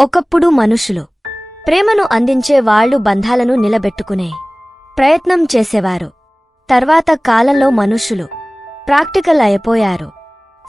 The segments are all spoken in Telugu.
ఒకప్పుడు మనుషులు ప్రేమను అందించే వాళ్ళు బంధాలను నిలబెట్టుకునే ప్రయత్నం చేసేవారు. తర్వాత కాలంలో మనుషులు ప్రాక్టికల్ అయిపోయారు.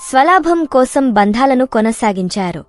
స్వలాభం కోసం బంధాలను కొనసాగించారు.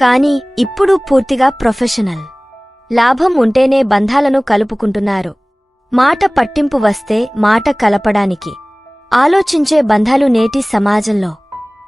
కాని ఇప్పుడు పూర్తిగా ప్రొఫెషనల్. లాభం ఉంటేనే బంధాలను కలుపుకుంటున్నారు. మాట పట్టింపు వస్తే మాట కలపడానికి. ఆలోచించే బంధాలు నేటి సమాజంలో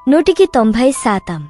నూటికి తొంభై శాతం.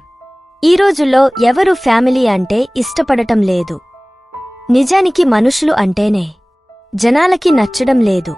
ఈ రోజుల్లో ఎవరు ఫ్యామిలీ అంటే ఇష్టపడటం లేదు. నిజానికి మనుషులు అంటేనే. జనాలకి నచ్చడం లేదు.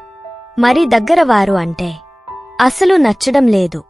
మరి దగ్గరవారు అంటే. అసలు నచ్చడం లేదు.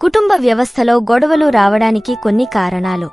కుటుంబ వ్యవస్థలో గొడవలు రావడానికి కొన్ని కారణాలు.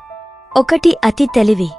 ఒకటి అతి తెలివి.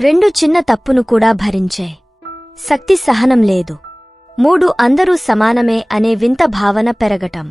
రెండు చిన్న తప్పును కూడా భరించే. శక్తి సహనం లేదు. మూడు అందరూ సమానమే అనే వింత భావన పెరగటం.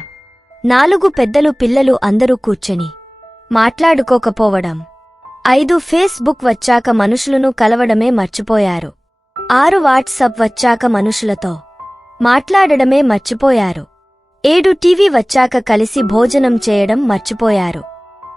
నాలుగు పెద్దలు పిల్లలు అందరూ కూర్చొని. మాట్లాడుకోకపోవడం. ఐదు ఫేస్బుక్ వచ్చాక మనుషులను కలవడమే మర్చిపోయారు. ఆరు వాట్సప్ వచ్చాక మనుషులతో మాట్లాడడమే మర్చిపోయారు. ఏడు టీవీ వచ్చాక కలిసి భోజనం చేయడం మర్చిపోయారు.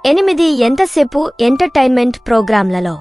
ఎనిమిది ఎంతసేపు ఎంటర్టైన్మెంట్ ప్రోగ్రాంలలో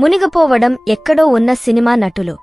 మునిగపోవడం ఎక్కడో ఉన్న సినిమా నటులు.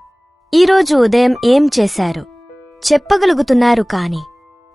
ఈరోజు ఉదయం ఏం చేశారు? చెప్పగలుగుతున్నారు కాని.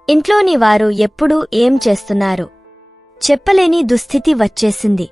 ఇంట్లోని వారు ఎప్పుడూ ఏం చేస్తున్నారు? చెప్పలేని దుస్థితి వచ్చేసింది.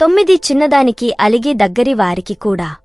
తొమ్మిది చిన్నదానికి అలిగి దగ్గరి వారికి కూడా.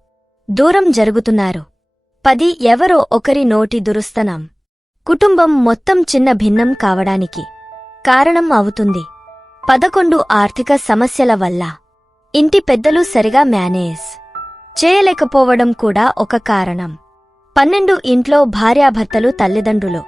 దూరం జరుగుతున్నారు. పది ఎవరో ఒకరి నోటి దురుస్తనం. కుటుంబం మొత్తం చిన్న భిన్నం కావడానికి కారణం అవుతుంది. పదకొండు ఆర్థిక సమస్యల వల్ల. ఇంటి పెద్దలు సరిగా మేనేజ్ చేయలేకపోవడం కూడా ఒక కారణం. పన్నెండు ఇంట్లో భార్యాభర్తలు తల్లిదండ్రులు.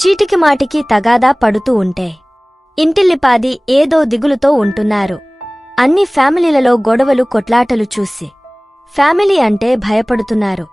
చీటికి మాటికి తగాదా పడుతూ ఉంటే ఇంటిల్లిపాది ఏదో దిగులుతో ఉంటున్నారు. అన్ని ఫ్యామిలీలలో గొడవలు కొట్లాటలు చూసి. ఫ్యామిలీ అంటే భయపడుతున్నారు.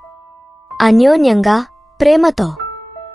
అన్యోన్యంగా ప్రేమతో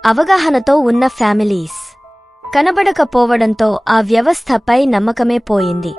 అవగాహనతో ఉన్న ఫ్యామిలీస్. కనబడకపోవడంతో ఆ వ్యవస్థపై నమ్మకమే పోయింది.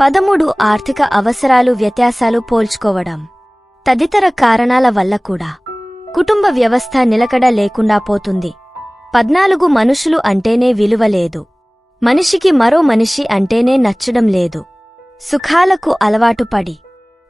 పదమూడు ఆర్థిక అవసరాలు వ్యత్యాసాలు పోల్చుకోవడం. తదితర కారణాల వల్ల కూడా. కుటుంబ వ్యవస్థ నిలకడ లేకుండా పోతుంది. పద్నాలుగు మనుషులు అంటేనే విలువలేదు మనిషికి మరో మనిషి అంటేనే నచ్చడం లేదు. సుఖాలకు అలవాటు పడి.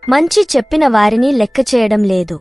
మంచి చెప్పిన వారిని లెక్క చేయడం లేదు.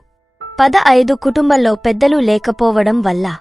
పద ఐదు కుటుంబంలో పెద్దలు లేకపోవడం వల్ల.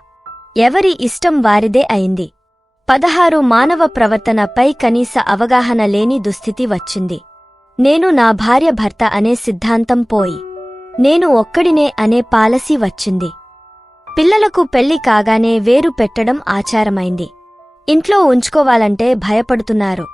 ఎవరి ఇష్టం వారిదే అయింది. పదహారు మానవ ప్రవర్తనపై కనీస అవగాహన లేని దుస్థితి వచ్చింది. నేను నా భార్య భర్త అనే సిద్ధాంతం పోయి. నేను ఒక్కడినే అనే పాలసీ వచ్చింది. పిల్లలకు పెళ్ళి కాగానే వేరు పెట్టడం ఆచారమైంది. ఇంట్లో ఉంచుకోవాలంటే భయపడుతున్నారు.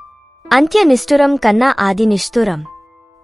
అంత్య నిష్ఠురం కన్నా ఆది నిష్ఠురం.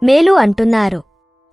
మేలు అంటున్నారు.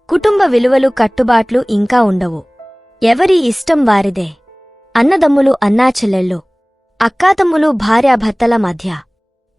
కుటుంబ విలువలు కట్టుబాట్లు ఇంకా ఉండవు. ఎవరి ఇష్టం వారిదే. అన్నదమ్ములు అన్నాచెల్లెళ్ళు అక్కాతమ్ములు భార్యాభర్తల మధ్య.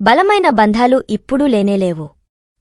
బలమైన బంధాలు ఇప్పుడు లేనేలేవు.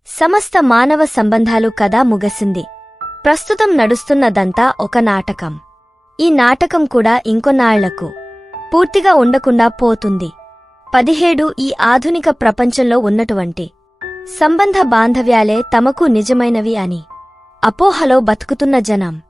సమస్త మానవ సంబంధాలు కదా ముగసింది. ప్రస్తుతం నడుస్తున్నదంతా ఒక నాటకం. ఈ నాటకం కూడా ఇంకొన్నాళ్ళకు పూర్తిగా ఉండకుండా పోతుంది. పదిహేడు ఈ ఆధునిక ప్రపంచంలో ఉన్నటువంటి సంబంధ బాంధవ్యాలే తమకు నిజమైనవి అని. అపోహలో బతుకుతున్న జనం.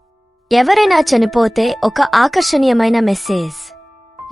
ఎవరైనా చనిపోతే ఒక ఆకర్షణీయమైన మెసేజ్.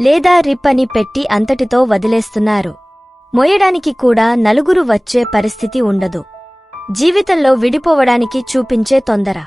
లేదా రిప్ అని పెట్టి అంతటితో వదిలేస్తున్నారు. మొయ్యడానికి కూడా నలుగురు వచ్చే పరిస్థితి ఉండదు. జీవితంలో విడిపోవడానికి చూపించే తొందర.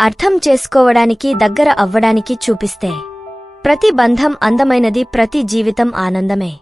అర్థం చేసుకోవడానికి దగ్గర అవ్వడానికి చూపిస్తే. ప్రతి బంధం అందమైనది ప్రతి జీవితం ఆనందమే.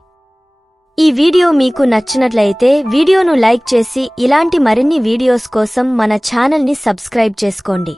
ఈ వీడియో మీకు నచ్చినట్లయితే వీడియోను లైక్ చేసి ఇలాంటి మరిన్ని వీడియోస్ కోసం మన ఛానల్ని సబ్స్క్రైబ్ చేసుకోండి.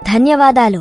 ధన్యవాదాలు.